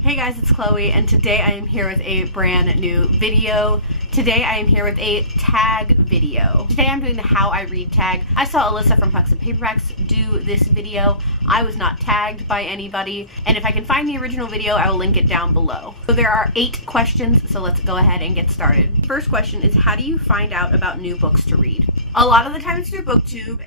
Hey guys, it's Chloe, and today I am here with a brand new video. Today I am here with a tag video. Today I'm doing the how I read tag. I saw Alyssa from Pucks and Paperbacks do this video. I was not tagged by anybody, and if I can find the original video, I will link it down below. So there are eight questions, so let's go ahead and get started. First question is how do you find out about new books to read? A lot of the time it's through BookTube,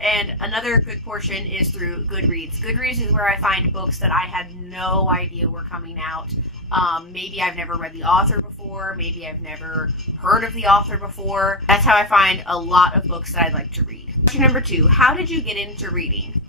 and another good portion is through Goodreads. Goodreads is where I find books that I had no idea were coming out. Um, maybe I've never read the author before, maybe I've never heard of the author before. That's how I find a lot of books that I'd like to read. Question number two, how did you get into reading?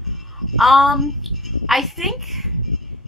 Um, I think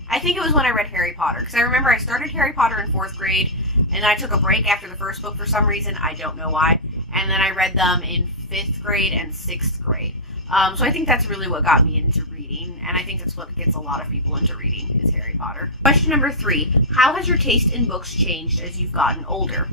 I think it was when I read Harry Potter because I remember I started Harry Potter in fourth grade and I took a break after the first book for some reason. I don't know why. And then I read them in fifth grade and sixth grade. Um, so I think that's really what got me into reading, and I think that's what gets a lot of people into reading is Harry Potter. Question number three: How has your taste in books changed as you've gotten older?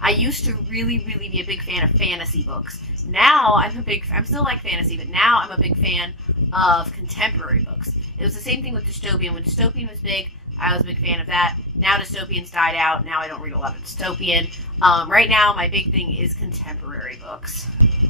I used to really, really be a big fan of fantasy books. Now I'm a big, I'm still like fantasy, but now I'm a big fan of contemporary books. It was the same thing with dystopian. When dystopian was big, I was a big fan of that. Now dystopian's died out. Now I don't read a lot of dystopian. Um, right now, my big thing is contemporary books.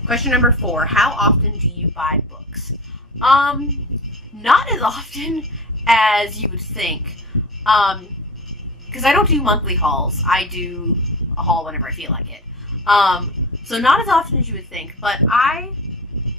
Question number four: How often do you buy books? Um, not as often as you would think. Um, because I don't do monthly hauls. I do a haul whenever I feel like it. Um, so not as often as you would think, but I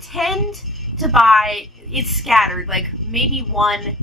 tend to buy. It's scattered, like maybe one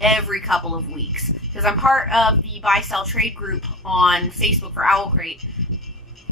every couple of weeks because I'm part of the buy sell trade group on Facebook for Owl Crate.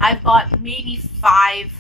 I've bought maybe five,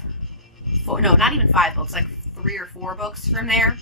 four, no, not even five books, like three or four books from there.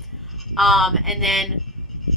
Um, and then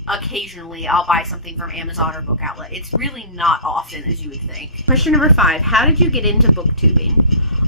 occasionally I'll buy something from Amazon or Book Outlet. It's really not often as you would think. Question number five How did you get into booktubing?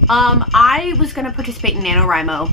Um, I was going to participate in NaNoWriMo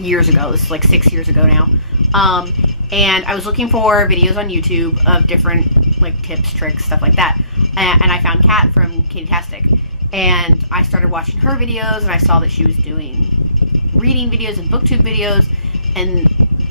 years ago. This is like six years ago now. Um, and I was looking for videos on YouTube of different like tips, tricks, stuff like that. And, and I found Kat from Katytastic, and I started watching her videos, and I saw that she was doing reading videos and booktube videos, and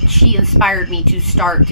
she inspired me to start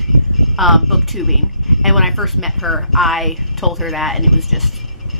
um, booktubing. And when I first met her, I told her that, and it was just,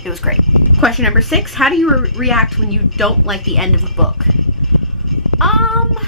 it was great. Question number six: How do you re react when you don't like the end of a book? Um,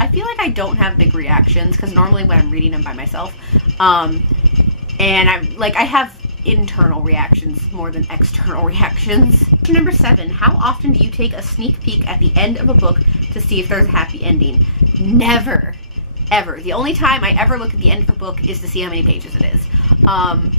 I feel like I don't have big reactions because normally when I'm reading them by myself, um, and I'm like I have internal reactions more than external reactions. Question number seven, how often do you take a sneak peek at the end of a book to see if there's a happy ending? Never. Ever. The only time I ever look at the end of a book is to see how many pages it is. Um,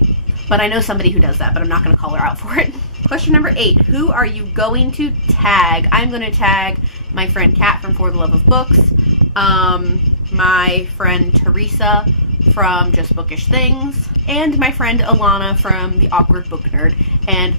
but I know somebody who does that, but I'm not going to call her out for it. Question number eight, who are you going to tag? I'm going to tag my friend Kat from For the Love of Books, um, my friend Teresa from Just Bookish Things, and my friend Alana from The Awkward Book Nerd. And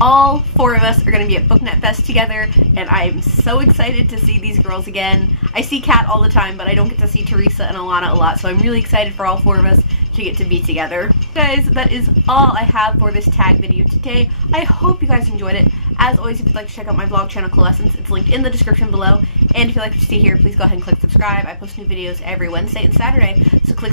all four of us are going to be at BookNet Fest together, and I'm so excited to see these girls again. I see Kat all the time, but I don't get to see Teresa and Alana a lot, so I'm really excited for all four of us to get to be together. Guys, that is all I have for this tag video today. I hope you guys enjoyed it. As always, if you'd like to check out my vlog channel, Coalescence, it's linked in the description below. And if you'd like to you see here, please go ahead and click subscribe. I post new videos every Wednesday and Saturday, so click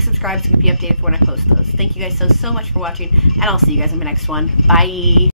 subscribe to be updated for when I post those. Thank you guys so, so much for watching, and I'll see you guys in my next one. Bye!